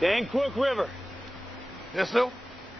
Dang Crook River. Yes, sir?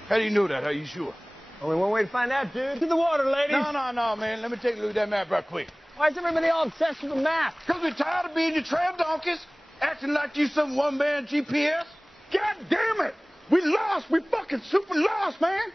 How do you know that? Are you sure? Only one way to find out, dude. To the water, ladies. No, no, no, man. Let me take a look at that map right quick. Why is everybody all obsessed with the map? Because we're tired of being the trail donkeys, acting like you some one-man GPS. God damn it! We lost. We fucking super lost, man.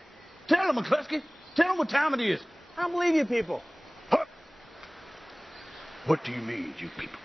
Tell them, Sandusky. Tell them what time it is. I don't believe you people. Huh? What do you mean, you people?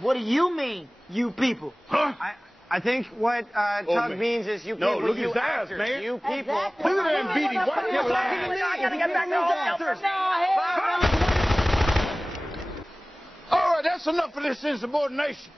What do you mean, you people? Huh? I, I think what uh, Oh, Tugg man. means is you people, No, people, look at you his eyes, actors, man. you people. Exactly. Look at them, Beatty. Why you lying? I gotta get back to the All right, that's enough of this insubordination.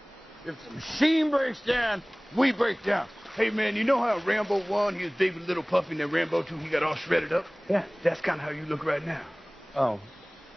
If the machine breaks down, we break down. Hey, man, you know how Rambo 1, he was big with little Puffy, and then Rambo 2, he got all shredded up? Yeah. That's kind of how you look right now. Oh,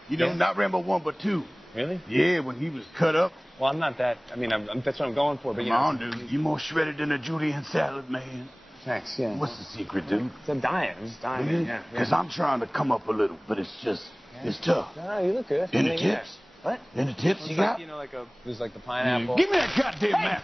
You know, Yeah. not Rambo 1, but 2. Really? Yeah, when he was cut up. Well, I'm not that. I mean, I'm, I'm, that's what I'm going for. But Come you know, on, dude. You more shredded than a julienne salad, man. Thanks. Yeah. What's the secret, dude? It's a diet. I'm just dying. Really? Yeah. Because I'm trying to come up a little, but it's just, it's tough. No, you look good. In I the mean, yeah. tips? What? In the tips you got? you know, like a there's like the pineapple. Give me that goddamn map.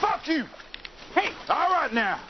Fuck you. Hey, all right now.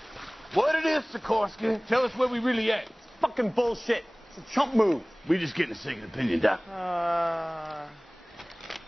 What it is, Sandusky? Tell us where we really at. fucking bullshit. It's a chump move. We just getting a second opinion, Doc. Uh,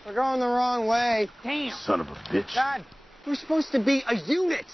we're going the wrong way. Damn. Son of a bitch. God, we're supposed to be a unit.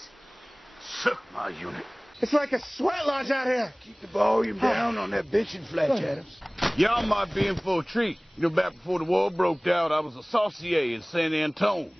Suck my unit. It's like a sweat lodge out here. Keep the volume down on that bitch and Flatch Adams. Y'all might be in for a treat. You know, back before the war broke out, I was a saucier in San Antone.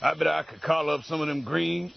I bet I could call up some of them greens.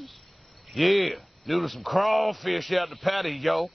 Yeah, noodle some crawfish out the patty, yo.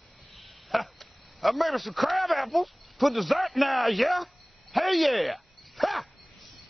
Ha, I made us some crab apples for dessert now, yeah? Hey, yeah! Ha!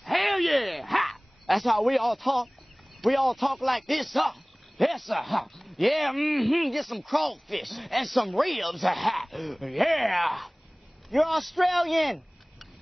Hell yeah. Ha. That's how we all talk. We all talk like this, huh? Yes, sir. Huh? Yeah, mm-hmm. Get some crawfish and some ribs. Ha. Yeah. You're Australian.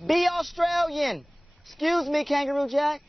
Be Australian. Excuse me, Kangaroo Jack.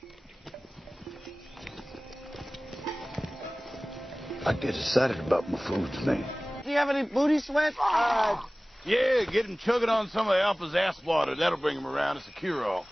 I get excited about my food, man. Do you have any booty sweats? Uh, Yeah, get him chugging on some of Alpa's ass water. That'll bring him around. It's a cure-all.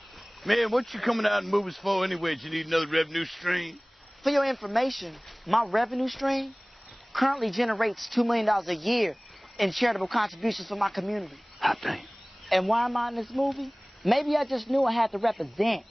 Man, what you coming out in movies for anyway? You need another revenue stream? for your information, my revenue stream currently generates $2 million a year in charitable contributions for my community. I think. And why am I in this movie? Maybe I just knew I had to represent.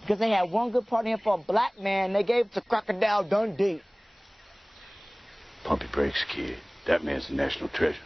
Because they had one good part in for a black man, they gave it to Crocodile Dundee. Pump your brakes, kid. That man's a national treasure.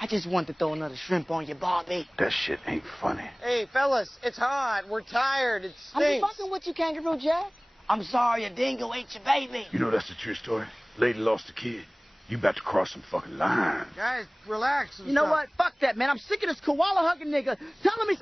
I just wanted to throw another shrimp on you, Bobby. That shit ain't funny. Hey, fellas, it's hot. We're tired. It stinks. I'm fucking with you, Kangaroo Jack. I'm sorry a dingo ate your baby. You know that's the true story? Lady lost a kid. You about to cross some fucking lines. Guys, relax. You know stuff. what? Fuck that, man. I'm sick of this koala hugging nigga telling me.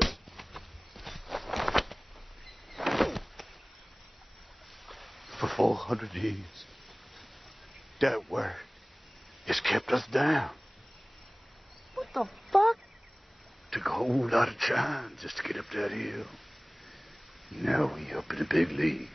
For 400 years, that word has kept us down. What the fuck? Took a whole lot of time just to get up that hill. Now we up in the big leagues.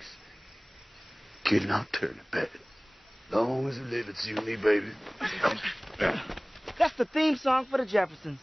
Kid, I'll turn it back. Long as we live, it's you and me, baby. That's the theme song for the Jeffersons.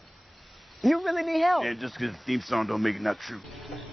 You really need help. And just because the theme song don't make it not true.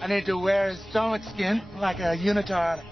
I need to wear his stomach skin like a unitard.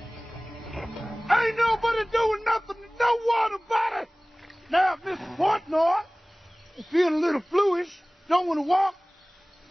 Ain't nobody doing nothing to no one about it. Now, if Mr. Portnoy is feeling a little fluish, don't want to walk,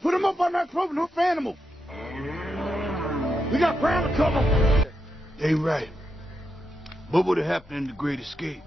put him up on that cloven hoof animal. We got ground to cover. Ain't right. What would have happened in the Great Escape?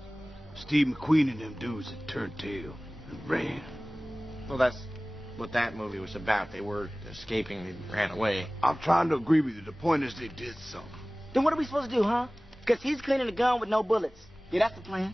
Steve McQueen and them dudes had turned tail and ran. Well, that's what that movie was about. They were escaping. They ran away. I'm trying to agree with you. The point is they did something. Then what are we supposed to do, huh? Because he's cleaning the gun with no bullets. Yeah, that's the plan.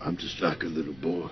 I'm just like a little boy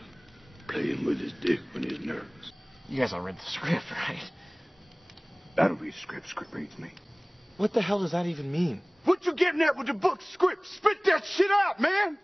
playing with his dick when he's nervous. You guys all read the script, right? I don't read script. Script reads me. What the hell does that even mean? What you getting at with the book script? Spit that shit out, man.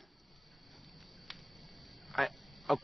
I. Oh,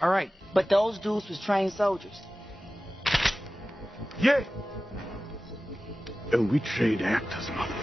all right. But those dudes was trained soldiers. Yeah. And we trained actors, motherfucker.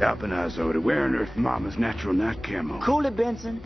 Alpinize over. Where on earth Mama's natural night camo? Cool it, Benson.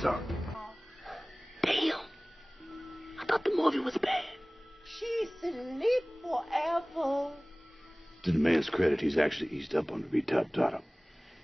Sorry. Damn. I thought the movie was bad. She sleep forever. To the man's credit, he's actually eased up on the retard data.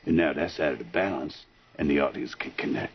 And now that's out of the balance, and the audience can connect.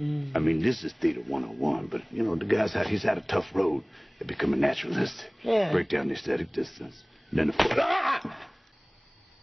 Mm. I mean, this is Theater 101, but, you know, the guy's had, he's had a tough road. They become a naturalist. Yeah. Break down the aesthetic distance. Then the... Ah!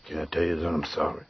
Can I tell you that I'm sorry?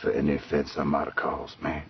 For any offense I might have caused, man.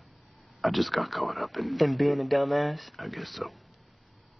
I just got caught up in... And being a dumbass? I guess so.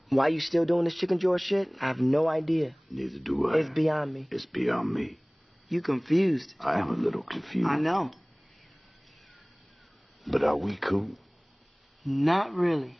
Why you still doing this chicken George shit? I have no idea. Neither do I. It's beyond me. It's beyond me. You confused. I am a little confused. I know. But are we cool? Not really.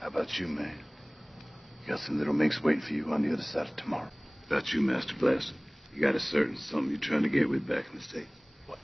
How about you, man? You got some little minks waiting for you on the other side of tomorrow. About you, Master Blaster. You got a certain something you're trying to get with back in the States.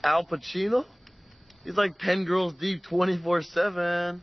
Alpa Chino? He's like 10 girls deep 24 7.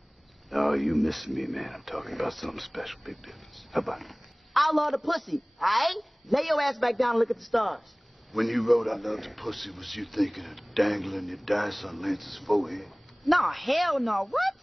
Oh, you missing me, man. I'm talking about something special. Big difference. How about it? I love the pussy, alright? Lay your ass back down and look at the stars. When you wrote I Love the Pussy, was you thinking of dangling your dice on Lance's forehead? No, hell no. What?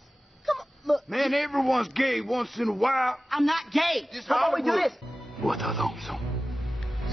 Come on, look. Man, everyone's gay once in a while. I'm not gay. This How about we do this? What are those?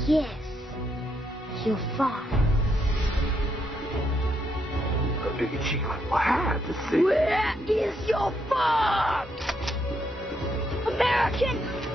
Yes, you're fine. I had to see. Where is your farm? American!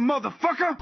Motherfucker.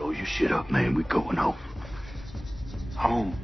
Roll your shit up, man. We're going home. home.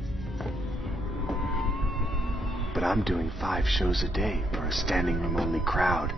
But I'm doing five shows a day for a standing room only crowd.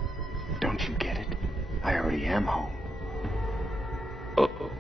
Don't you get it? I already am home. Uh-oh.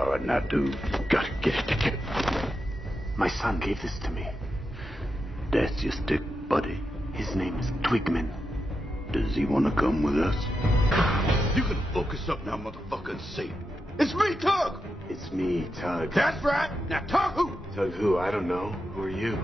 All right, now, dude, you gotta get it together. My son gave this to me. That's your stick, buddy. His name is Twigman. Does he want to come with us? You can focus up now, motherfucker, and say it. It's me, Tugg! It's me, Tugg. That's right. Now, Tugg who? Tugg who? I don't know. Who are you?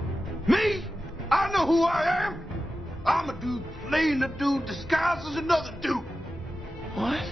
Me? I know who I am. I'm a dude playing a dude disguised as another dude. What?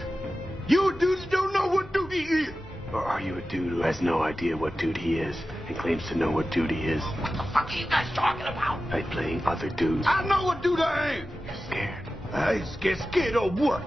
You a dude dudes don't know what dude he is. Or are you a dude who has no idea what dude he is and claims to know what dude he is What the fuck are you guys talking about? by playing other dudes? I know what dude I am. You're scared. I ain't scared. Scared of what?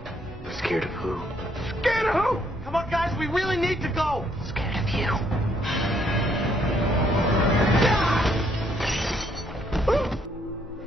Scared of who? Scared of who? Come on, guys, we really need to go. Scared of you.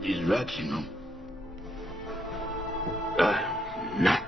These rats, you know. Uh, not.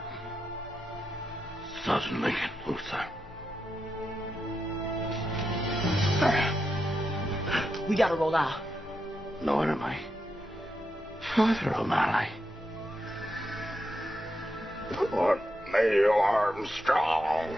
Sergeant Lincoln, Luther. We gotta roll out. Lord am I. Father O'Malley. Put me Armstrong.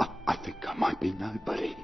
I, I think I might be nobody.